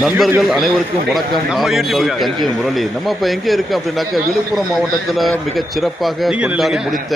நண்பர்கள் அனைவருக்கும் வணக்கம் நான் உங்கள். தஞ்சை முரளி நம்ம இப்ப எங்க இருக்கோம் அப்படின்னாக்க விழுப்புரம் மாவட்டத்துல மிகச் சிறப்பாக கொண்டாடி. முடித்த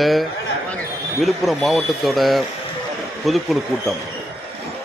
விழுப்புரம் மாவட்டத்தோட பொதுக்குழு கூட்டம்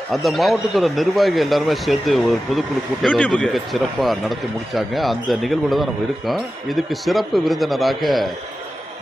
அந்த மாவட்டத்தோட நிர்வாகிகள் எல்லாருமே சேர்த்து ஒரு பொதுக்குழு வந்து யூடியூபுக்கு. மிக சிறப்பா நடத்தி முடிச்சாங்க அந்த நிகழ்வுல தான் நம்ம இருக்கோம் இதுக்கு சிறப்பு விருந்தினராக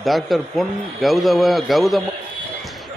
டாக்டர் பொன் கௌதம கௌதம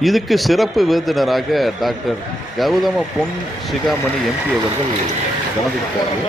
இதுக்கு சிறப்பு விருந்தினராக டாக்டர் கௌதம பொன் சிகாமணி எம்பி அவர்கள் கலந்துக்கிட்டாங்க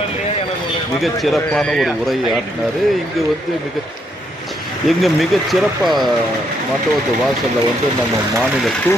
மிகச் சிறப்பான ஒரு உரையை ஆற்றினாரு இங்கு வந்து மிக இங்க மிகச் சிறப்பா மண்டபத்து வாசல்ல வந்து நம்ம மாநில டூ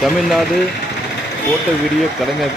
தமிழ்நாடு போட்ட வீடியோ கலைஞர்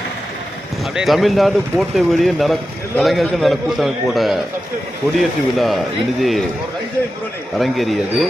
தமிழ்நாடு போட்ட வீடியோ நல கலைஞர்கள் நல கூட்டமைப்போட கொடியேற்று விழா இனிது அரங்கேறியது.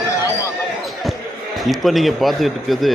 இப்போ நீங்கள் பார்த்துக்கிட்டு இருக்கிறது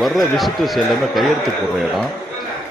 வர்ற விசிட்டர்ஸ் எல்லாமே கையெழுத்து போடுற இடம்.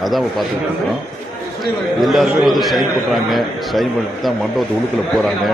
அதான் நம்ம பார்த்துக்கிட்டு இருக்கோம். எல்லாருமே வந்து சைன் பண்ணுறாங்க சைன் பண்ணிட்டு தான் மண்டபத்து உள்ளுக்குள்ளே போகிறாங்க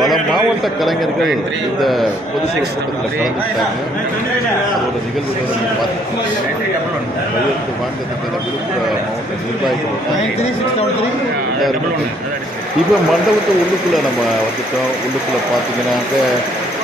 பல மாவட்ட கலைஞர்கள் இந்த பொதுக்குழு கூட்டத்தில் கலந்துக்கிட்டாங்க. அதோட நிகழ்வுகளை நம்ம கையெழுத்து வாங்கிறதுக்கு விழுப்புரம் மாவட்ட நிர்வாகிகள் இப்போ மண்டபத்து உள்ளுக்குள்ளே நம்ம வந்துட்டோம். உள்ளுக்குள்ளே பார்த்தீங்கன்னாக்க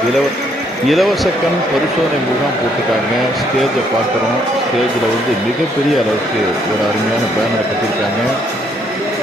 இலவச இலவச கண் பரிசோதனை முகாம் போட்டிருக்காங்க. ஸ்டேஜை பார்க்குறோம். ஸ்டேஜில் வந்து மிகப்பெரிய அளவுக்கு ஒரு அருமையான பேனரை கட்டியிருக்காங்க.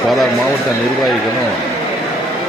பல மாவட்ட நிர்வாகிகளும்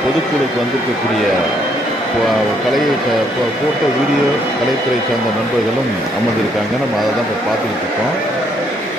பொதுக்குழுக்கு வந்திருக்கக்கூடிய கலையை ச- போட்டோ வீடியோ கலைத்துறை சார்ந்த நண்பர்களும் அமர்ந்திருக்காங்க. நம்ம அதை தான் இப்போ பார்த்துக்கிட்டு இருக்கோம்.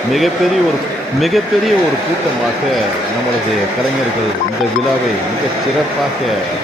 மிகப்பெரிய ஒரு மிகப்பெரிய ஒரு கூட்டமாக நம்மளது கலைஞர்கள் இந்த விழாவை மிக சிறப்பாக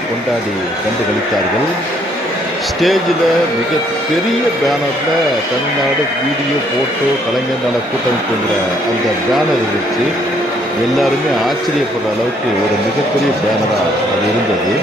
கொண்டாடி கண்டுகளித்தார்கள். ஸ்டேஜில் மிகப்பெரிய பேனரில் தமிழ்நாடு வீடியோ போட்டோ கலைஞர் நல கூட்டமைப்புங்கிற அந்த பேனர் வச்சு எல்லாருமே ஆச்சரியப்படுற அளவுக்கு ஒரு மிகப்பெரிய பேனராக அது இருந்தது.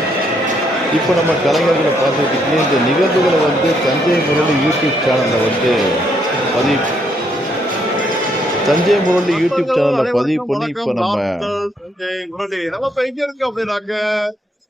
இப்போ நம்ம கலைஞர்களை பார்த்துக்கிட்டு இந்த நிகழ்வுகளை வந்து தஞ்சை முரளி யூடியூப் சேனலில் வந்து பதிவு தஞ்சை முரளி யூடியூப் சேனலில் பதிவு பண்ணி இப்போ நம்ம தஞ்சை முரளி. நம்ம இப்ப எங்க இருக்கோம் அப்படின்னாக்க?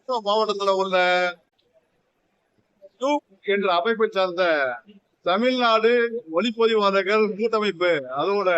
மாவட்டத்தில் மாவட்டத்துல உள்ள என்ற அமைப்பை சார்ந்த தமிழ்நாடு ஒளிப்பதிவாளர்கள் கூட்டமைப்பு அதோட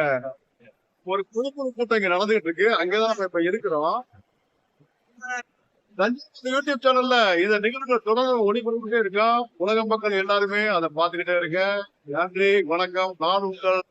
ஒரு பொதுக்குழு கூட்டம் இங்க நடந்துகிட்டு இருக்கு. அங்கதான் நம்ம இப்ப இருக்கிறோம். தஞ்சை யூடியூப் சேனல்ல இந்த நிகழ்வுகளை தொடர்ந்து ஒளிபரப்பிட்டே இருக்கோம் உலக மக்கள் எல்லாருமே அதை பார்த்துக்கிட்டே இருக்க நன்றி வணக்கம். நான் உங்கள்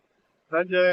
தஞ்சை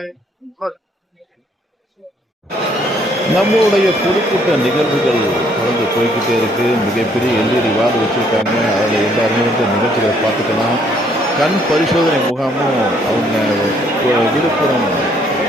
நம்மளுடைய குறிப்பிட்ட நிகழ்வுகள் தொடர்ந்து போய்கிட்டே இருக்குது மிகப்பெரிய எல்இடி வார்டு வச்சுருக்காங்க. அதில் எல்லாருமே வந்து நிகழ்ச்சிகளை பார்த்துக்கலாம். கண் பரிசோதனை முகாமும் அவங்க விழுப்புரம்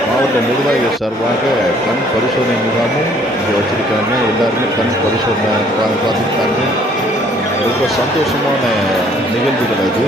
மாவட்ட நிர்வாகிகள் சார்பாக கண் பரிசோதனை முகாமும் இங்கே வச்சிருக்காங்க. எல்லாருமே கண் பரிசோதனை பார்த்துருக்காங்க ரொம்ப சந்தோஷமான நிகழ்வுகள் அது.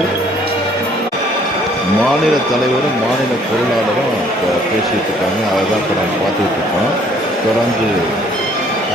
மாநில தலைவரும் மாநில பொருளாளரும் இப்போ இருக்காங்க. அதை தான் இப்போ நம்ம பார்த்துக்கிட்டு இருக்கோம். தொடர்ந்து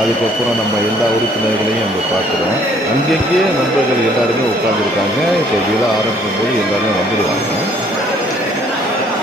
அதுக்கப்புறம் நம்ம எல்லா உறுப்பினர்களையும் அங்கே பார்க்குறோம். அங்கங்கே நண்பர்கள் எல்லாருமே உட்காந்துருக்காங்க இப்போ விழா ஆரம்பிக்கும் போது எல்லாருமே வந்துடுவாங்க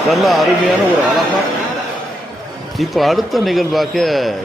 நல்ல அருமையான ஒரு அழகா இப்போ அடுத்த நிகழ்வாக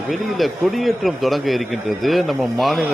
வெளியில் கொடியேற்றம் தொடங்க இருக்கின்றது. நம்ம மாநில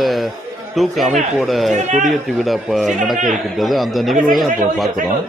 தூக்க அமைப்போட கொடியேற்று விழா இப்போ நடக்க இருக்கின்றது. அந்த நிகழ்வை தான் இப்போ பார்க்குறோம்.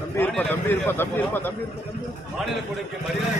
தம்பி இருப்பா தம்பி இருப்பா தம்பி இருப்பா தம்பி இருப்பா தம்பி இருப்பா. மாநில கொடிக்கு மரியாதை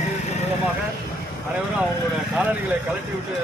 தெரிவிக்கும் அனைவரும் அவங்களோட காலணிகளை கழட்டி விட்டு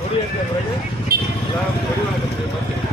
கொடியேற்ற முறையில் எல்லாரும் கொடி வணக்கத்தை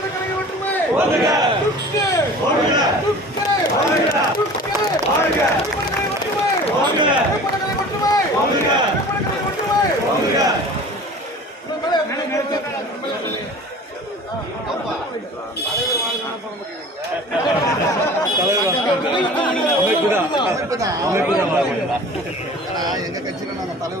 வணக்கம் செய்யுமாறு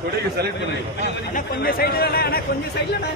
கொடிக்கு செலக்ட் பண்ணி. அண்ணா கொஞ்சம் சைடுல அண்ணா கொஞ்சம் சைடுல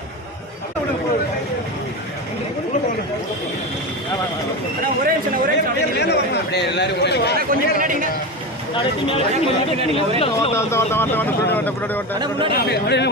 ஒரே நிமிஷம் ஒரே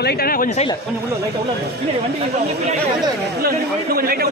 கொஞ்சம் கொஞ்சம் சைட்ல கொஞ்சம் உள்ள லைட்டா உள்ள பின்னாடி வண்டி கொஞ்சம் லைட்டா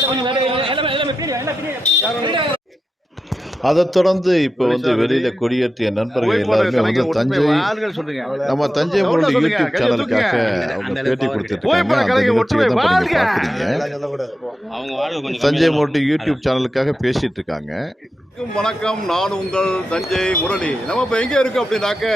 கொஞ்சம் எல்லாமே எல்லாமே பின்னாடி எல்லாம் பின்னாடி அதைத் தொடர்ந்து இப்போ வந்து வெளியில கொடியேற்றிய நண்பர்கள் எல்லாருமே வந்து தஞ்சை நம்ம தஞ்சை முரளி? யூடியூப் சேனலுக்காக. அவங்க பேட்டி கொடுத்துட்டு தஞ்சை முரளி யூடியூப் சேனலுக்காக பேசிட்டு இருக்காங்க. வணக்கம், நான் உங்கள் தஞ்சை முரளி. நம்ம இப்ப எங்க இருக்கோம் அப்படின்னாக்க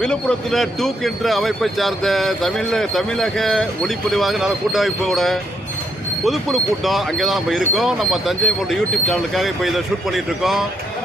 விழுப்புரத்துல டூக் என்ற அமைப்பை சார்ந்த தமிழ தமிழக ஒளிப்பதிவாக நல கூட்டமைப்போட பொதுக்குழு கூட்டம் அங்கே தான் நம்ம இருக்கோம். நம்ம தஞ்சை முரளி யூடியூப் சேனலுக்காக இப்போ இதை ஷூட் பண்ணிட்டு இருக்கோம்.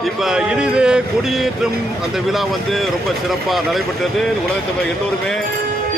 இப்போ இனிது கொடியேற்றும் அந்த விழா வந்து ரொம்ப சிறப்பாக நடைபெற்றது. உலகத்தமிழர் எல்லோருமே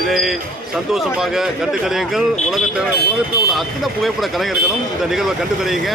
இதை சந்தோஷமாக கண்டுகளியுங்கள் உலகத்தை உலகத்தில் உள்ள அத்தனை புகைப்பட கலைஞர்களும் இந்த நிகழ்வை கண்டுகளியுங்க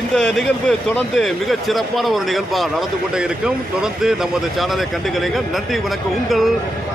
இந்த நிகழ்வு தொடர்ந்து மிக சிறப்பான ஒரு நிகழ்வாக நடந்து கொண்டே இருக்கும். தொடர்ந்து நமது சேனலை கண்டுகளியுங்கள் நன்றி வணக்கம். உங்கள்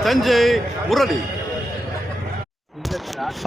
தஞ்சை முரளி.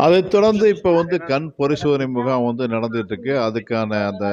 அதைத் தொடர்ந்து இப்போ வந்து கண் பரிசோதனை முகாம் வந்து நடந்துட்டு இருக்கு அதுக்கான அந்த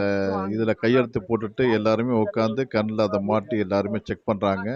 இதுல கையெழுத்து போட்டுட்டு எல்லாருமே உட்காந்து கண்ணில் அதை மாட்டி எல்லாருமே செக் பண்றாங்க.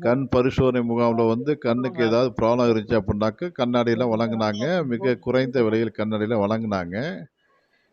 கண் பரிசோதனை முகாமில் வந்து கண்ணுக்கு ஏதாவது ப்ராப்ளம் இருந்துச்சு அப்படின்னாக்க கண்ணாடியெல்லாம் வழங்கினாங்க. மிக குறைந்த விலையில் கண்ணாடியெல்லாம் வழங்கினாங்க.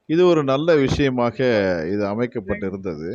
இது ஒரு நல்ல விஷயமாக இது அமைக்கப்பட்டிருந்தது.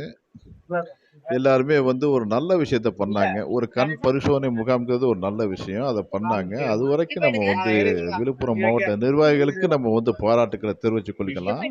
எல்லாருமே வந்து ஒரு நல்ல விஷயத்த பண்ணாங்க. ஒரு கண் பரிசோதனை முகாம்ங்கிறது ஒரு நல்ல விஷயம். அதை பண்ணாங்க. அது வரைக்கும் நம்ம வந்து விழுப்புரம் மாவட்ட நிர்வாகிகளுக்கு நம்ம வந்து பாராட்டுக்களை தெரிவித்துக் கொள்கிறோம்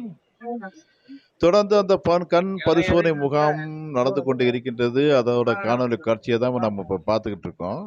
தொடர்ந்து அந்த பன் கண் பரிசோதனை முகாம் நடந்து கொண்டு இருக்கின்றது அதோட காணொளி காட்சியை தான் நம்ம இப்போ பார்த்துக்கிட்டு இருக்கோம்.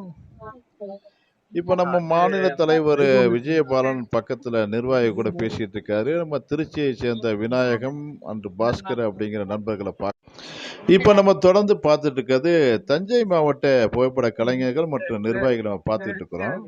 இப்போ நம்ம மாநில தலைவர் விஜயபாலன் பக்கத்தில் நிர்வாகி கூட பேசிட்டு இருக்காரு. நம்ம திருச்சியை சேர்ந்த விநாயகம் அன்று பாஸ்கர் அப்படிங்கிற நண்பர்களை பார்க்க இப்போ நம்ம தொடர்ந்து பார்த்துட்டு இருக்கிறது தஞ்சை மாவட்ட புகைப்பட கலைஞர்கள் மற்றும் நிர்வாகிகளை நம்ம பார்த்துட்டு இருக்கிறோம்.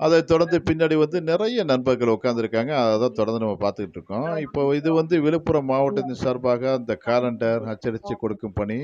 அதை தொடர்ந்து பின்னாடி வந்து நிறைய நண்பர்கள் உட்காந்துருக்காங்க அதை தான் தொடர்ந்து நம்ம பார்த்துக்கிட்டு இருக்கோம். இப்போ இது வந்து விழுப்புரம் மாவட்டத்தின் சார்பாக அந்த காலண்டர் அச்சடித்து கொடுக்கும் பணி.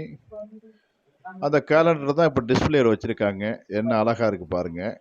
அந்த கேலண்டர் தான் இப்போ டிஸ்பிளேல வச்சுருக்காங்க. என்ன அழகாக இருக்குது பாருங்கள்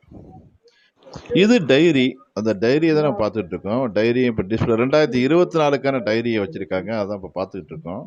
இது டைரி அந்த டைரியை தான் நம்ம பார்த்துட்டு இருக்கோம். டைரியை இப்போ டிஸ்பிளே ரெண்டாயிரத்தி இருபத்தி நாலுக்கான டைரியை வச்சுருக்காங்க. அதான் இப்போ பார்த்துக்கிட்டு இருக்கோம்.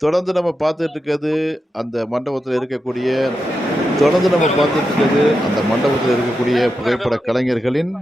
தொடர்ந்து நம்ம பார்த்துட்டு இருக்கிறது அந்த மண்டபத்தில் இருக்கக்கூடிய தொடர்ந்து நம்ம பார்த்துட்டு இருக்கிறது அந்த மண்டபத்தில் இருக்கக்கூடிய புகைப்பட கலைஞர்களின்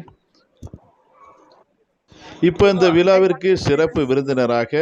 இப்போ இந்த விழாவிற்கு சிறப்பு விருந்தினராக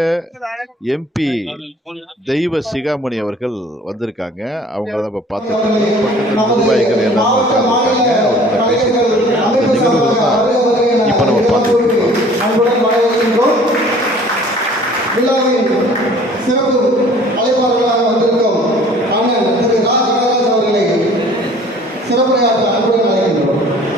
எம்பி தெய்வ சிகாமணி அவர்கள் வந்திருக்காங்க அவங்க தான் இப்போ பார்த்துட்டு நிர்வாகிகள் எல்லாரும் அவங்க கூட பேசிட்டு இருக்காங்க அந்த நிகழ்வுகள் தான் இப்போ நம்ம பார்த்துட்டு இருக்கோம் விழாவின் சிறப்பு அழைப்பாளர்களாக திரு ராஜ் அவர்களை சிறப்புரையாற்ற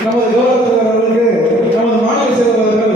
நமது கௌரவத்தில் அவர்களுக்கு நமது மாநில செயலாளர்கள்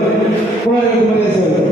புனரமைப்பு மரியாதை செய்வார்கள்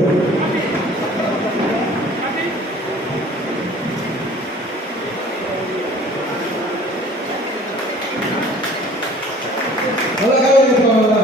அழகாக இருப்பாங்களா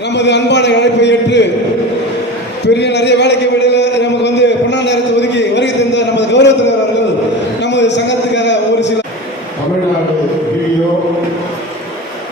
நமது அன்பான அழைப்பை ஏற்று பெரிய நிறைய வேலைக்கு விடையில நமக்கு வந்து பொன்னா நேரத்தை ஒதுக்கி வருகை தந்த நமது கௌரவ தலைவர் அவர்கள் நமது சங்கத்துக்காக ஒரு சில தமிழ்நாடு வீடியோ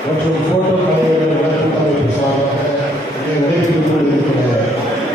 மற்றும் போட்டோ கலைஞர்கள் நலக்கூட்டமைப்பு சார்பாக இங்கே நடைபெற்றுக் கொண்டிருக்கிற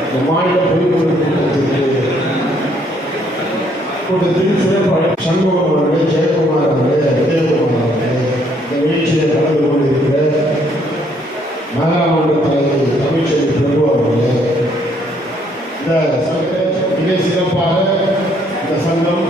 இந்த மாநில பொதுக்குழு கூட்டத்திற்கு கூட்டத்தில் சிறப்பு அழை- சண்முகம் அவர்களே ஜெயக்குமார் அவர்களே விஜயகுமார் அவர்களே இந்த நிகழ்ச்சியில் கலந்து கொண்டிருக்கிற நாகாலாந்து தலைமை தமிழ்ச்செல்வி பிரபு அவர்களே இந்த சங்கத்தை மிக சிறப்பாக இந்த சங்கம்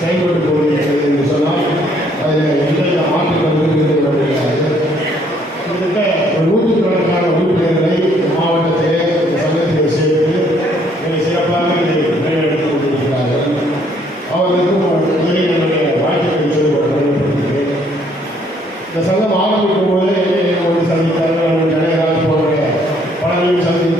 செயல்பட்டு கொண்டிருக்கிறது என்று சொன்னால் அதில் எந்தவித மாற்றம் இருக்கிறது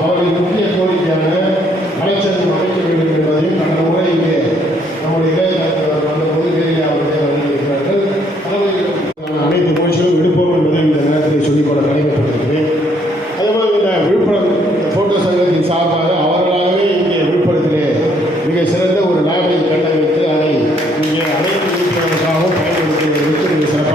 Hallelujah.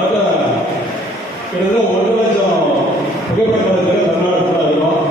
கிட்டத்தட்ட ஒரு லட்சம் புகைப்படத்தில் தமிழ்நாட்டில் இருக்கும்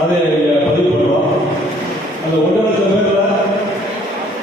அதை பதிவு பண்ணுறோம் அந்த ஒன்றரை லட்சம்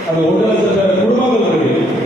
அந்த ஒன்றரை லட்சம் குடும்பங்கள் இருக்கு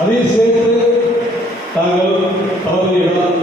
அதையும் சேர்த்து நாங்கள் தளபதிகள்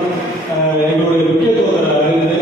எங்களுடைய முக்கியத்துவத்தை அறிந்து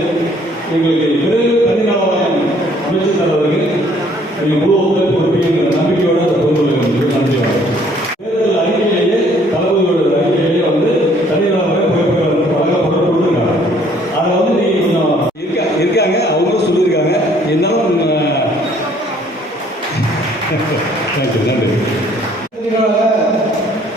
எங்களுக்கு விரைவில் தனிநாளம் அமைச்சு தர்றதுக்கு எங்களுக்கு உருவம்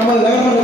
நம்ம லெவன்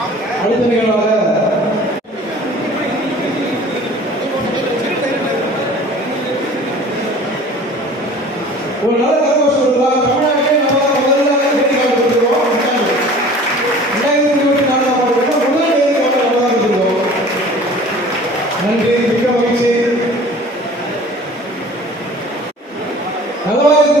Hello,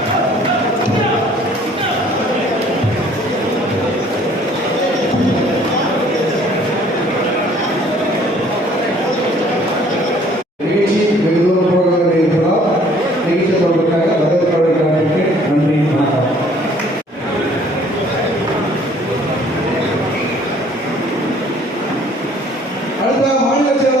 때